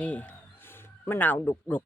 นี่มะนาวดุกดุก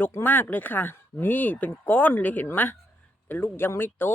ดุกมากเลยค่ะ นี่เป็นก้อนเลยเห็นไหมแต่ลูกยังไม่โต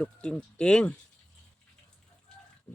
ดุกจริงๆ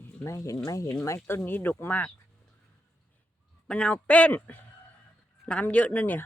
เห็นไหมเห็นไหมเห็นไหมต้นนี้ดุกมากมะนาวเป็นน้ำเยอะนะเนี่ย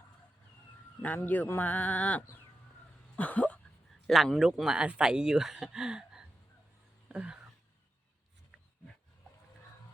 น้ำเยอะมาก หลังนกมาอาศัยอยู่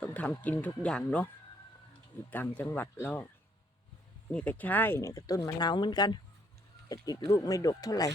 ต้องทำกินทุกอย่างเนาะอยู่ต่างจังหวัดแล้วนี่ก็ใช่เนี่ยก็ต้นมะนาวเหมือนกันแต่ติดลูกไม่ดกเท่าไหร่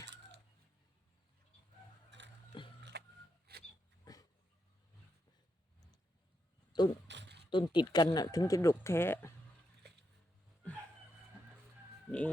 ต้นต้นติดกันนะถึงจะดกแท้ นี่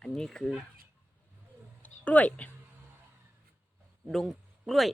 อันนี้คือกล้วย ดงกล้วย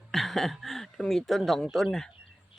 ถ้ามีต้นสองต้นนะ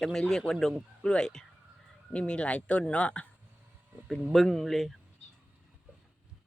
จะไม่เรียกว่าดงกล้วย นี่มีหลายต้นเนาะเป็นบึงเลย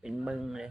เป็นบึงเลย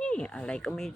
นี่อะไรก็ไม่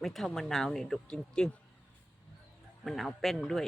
ไม่เท่ามะนาวเนี่ยดกจริงๆมะนาวเป็นด้วย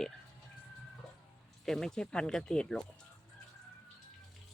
แต่ไม่ใช่พันธุ์เกษตรหรอก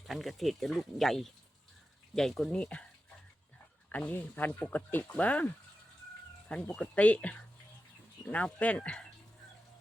พันธุ์เกษตรจะลูกใหญ่ ใหญ่กว่านี้ อันนี้พันธุ์ปกติบ้าง พันธุ์ปกตินาวเป็น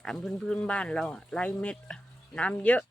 ตามพื้นพื้นบ้านเราไรเม็ด น้ำเยอะ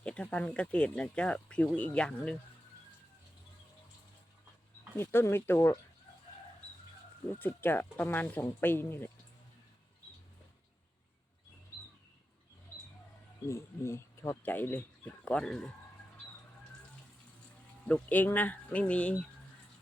เห็ดพันธุ์เกษตรน่ะจะผิวอีกอย่างหนึ่งนี่ต้นไม่โตรู้สึกจะประมาณสองปีนี่แหละนี่นี่ชอบใจเลยเป็นก้อนเลย ดุกเองนะ ไม่มี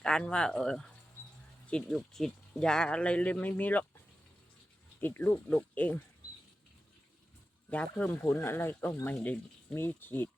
การว่า เออฉีดหยุกฉีดยาอะไรเลยไม่มีหรอกติดลูกดุกเอง ยาเพิ่มผลอะไรก็ไม่ได้มีฉีด